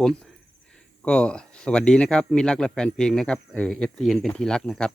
ผม ก็สวัสดีนะครับมิรักและแฟนเพลงนะครับเออฟซีเป็นที่รักนะครับ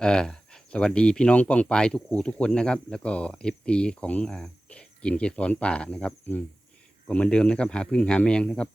เออสวัสดีพี่น้องป้องปายทุกคู่ทุกคนนะครับ แล้วก็เอฟซีของอ่ากินเกสรป่านะครับ อืมก็เหมือนเดิมนะครับ หาพึ่งหาแมงนะครับ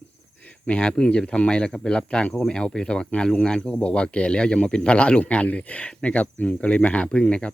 ไม่หาพึ่งจะไปทำไมล่ะครับ ไปรับจ้างเขาก็ไม่เอาไปสมัครงานโรงงานเขาก็บอกว่าแก่แล้วอย่ามาเป็นภาระโรงงานเลยนะครับ อืมก็เลยมาหาพึ่งนะครับ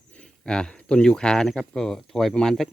อ่าต้นยูคานะครับ ก็ทอยประมาณสัก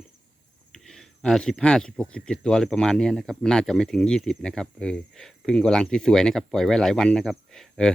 สิบห้าสิบหกสิบเจ็ดตัวอะไรประมาณนี้นะครับน่าจะไม่ถึงยี่สิบนะครับเออพึ่งกำลังที่สวยนะครับ ปล่อยไว้หลายวันนะครับ เออ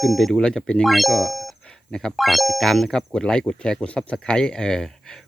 ขึ้นไปดูแล้วจะเป็นยังไงก็นะครับฝากติดตามนะครับกดไลค์กดแชร์กดซับสไครต์เออ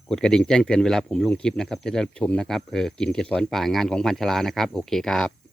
กดกระดิ่งแจ้งเตือนเวลาผมลงคลิปนะครับจะได้รับชมนะครับเออกินเกสรป่างานของพันชลานะครับ โอเคครับ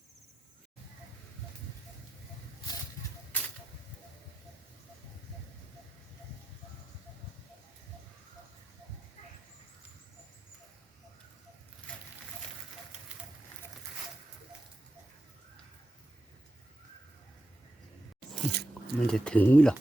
มันจะถึงไหมหรอ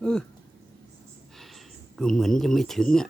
เออดูเหมือนจะไม่ถึงอะ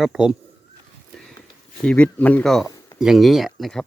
ครับผม ชีวิตมันก็อย่างนี้อะนะครับ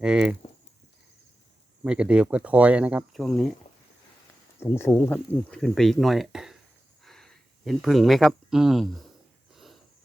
เออไม่กระเดียบก็ทอยนะครับ ช่วงนี้ สูงสูงๆครับขึ้นไปอีกหน่อย เห็นพึ่งไหมครับ อืม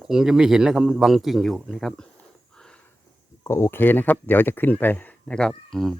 คงจะไม่เห็นแล้วครับมันบังกิ่งอยู่นะครับ ก็โอเคนะครับ เดี๋ยวจะขึ้นไปนะครับ อืม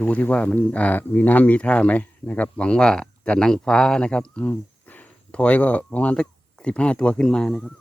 ดูที่ว่ามันอ่ามีน้ำมีท่าไหมนะครับ หวังว่าจะนางฟ้านะครับ อืมทอยก็ประมาณสัก สิบห้าตัวขึ้นมานะครับ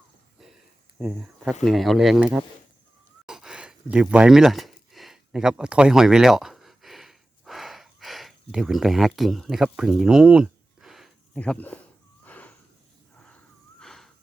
เออพักเหนื่อยเอาแรงนะครับยืบไหวไหมล่ะนะครับเอาทอยหอยไว้แล้ว เดี๋ยวขึ้นไปหากิ่งนะครับผึ่งอยู่นู่นนะครับ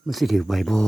มันสิถือใบบอ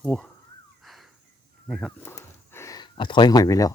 โอ้นะครับเอาทอยหอยไวแล้ว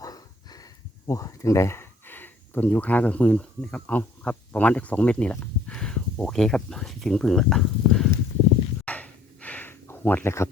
โอ้จังได ต้นยูคากับมืนนะครับ เอาครับ ประมาณสักสองเมตรนี่แหละ โอเคครับ ถึงพึ่งแล้วหวดเลยครับ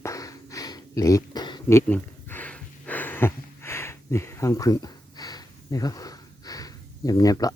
เหลืออีกนิดหนึ่งนี่ห้างพึ่งนี่ครับเงียบๆละ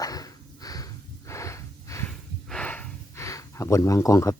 บนวางกองครับ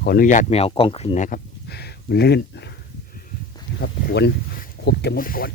ขออนุญาตไม่เอากล้องขึ้นนะครับ มันลื่น ครับขวนครบจะหมดก่อน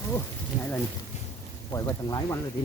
โอ้ยังไงล่ะนี่ปล่อยไว้ตั้งหลายวันเลยดิ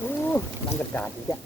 โอ้ลังกระดาษอีกอะ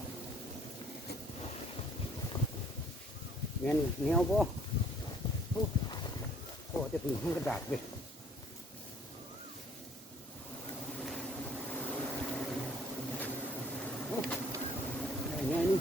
เงี้ยเงี้ยวก็โอ้จะถึงลังกระดาษเลยเงี้ยนี่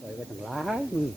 ปล่อยไว้ตั้ง หลายมือ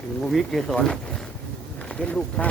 ถึงโมมิเกสรเป็นลูกค้า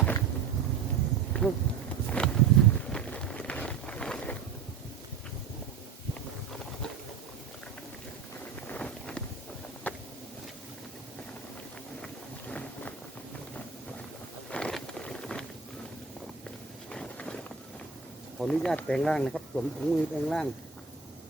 ออนุญาตแปลงร่างนะครับสวมถุงมือแปลงร่าง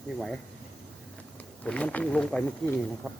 ไม่ไหวฝนมันเพิ่งลงไปเมื่อกี้นี่นะครับ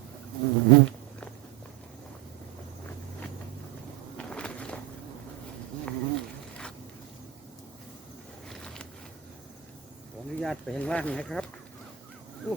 ขออนุญาตแปลงร่างนะครับอู้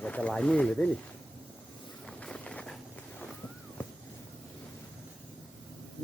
เดี๋ยวปล่อยไปจะหลายมือเลยได้นี่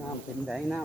น้ำเป็นไดน้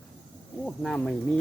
ำอู้น้ำไม่มี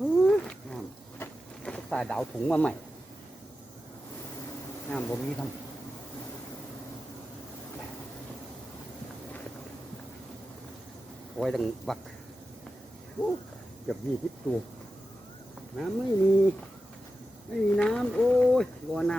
น้าดาวถุงมาใหม่น้ำบ่มีทำโอ้ยตั้งบักอู้เกือบยี่สิบตัว น้ำไม่มี ไม่มีน้ำ โอ้ยรอน้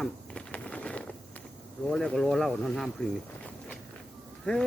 ำรอแล้วก็รอเล่าน้ำน้ำพึ่งเฮ้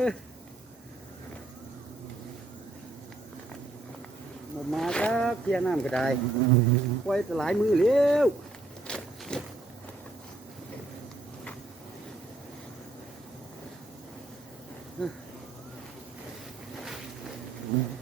ยบ่มาจ้าเกียร์น้ำก็ได้ไว้แต่หลายมือเร็ว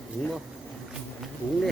ถึงบ่ถึงเด้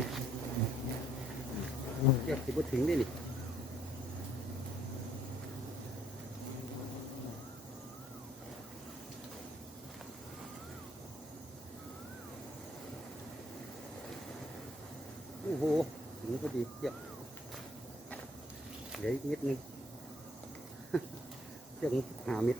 เกือบสิบ่ถึงเด้นี่โอ้โหถึงพอดีเกือบเหลืออีกนิดนึง เกือบหาเม็ด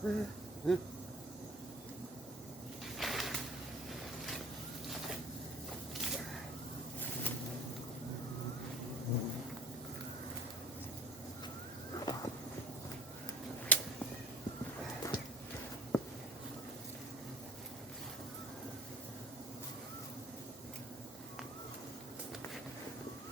เอ้อเอ้อ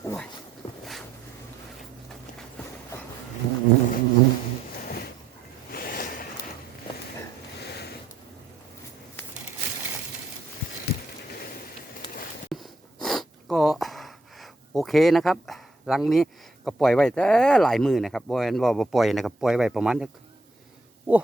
โอ้ยก็โอ เคนะครับหลังนี้ก็ปล่อยไว้แต่หลายมือนะครับบอยนว่าปล่อยนะครับปล่อยไว้ประมาณโอ้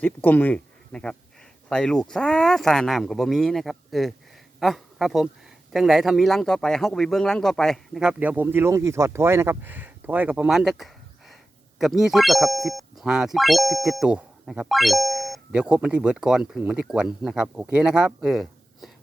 สิบกว่ามือนะครับ ใส่ลูกซาซาน้ำกับบ่มีนะครับ เออเอาครับผมจังไดถ้ามีลังต่อไปเขาก็ไปเบิ้องลังต่อไปนะครับเดี๋ยวผมจะลงที่ถอดถ้อยนะครับถ้อยก็ประมาณจะเกือบยี่สิบแล้วครับสิบห้าสิบหกสิบเจ็ดตัวนะครับเออเดี๋ยวครบมันที่เบิดก่อนพึ่งมันที่กวนนะครับ โอเคนะครับ เออ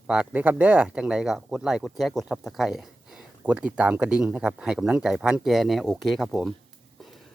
ฝากด้วยครับเด้อจังไดก็กดไลค์กดแชร์กดซับสไครต์ กดติดตามกระดิ่งนะครับ ให้กำลังใจพันแกเนี่ยโอเคครับผม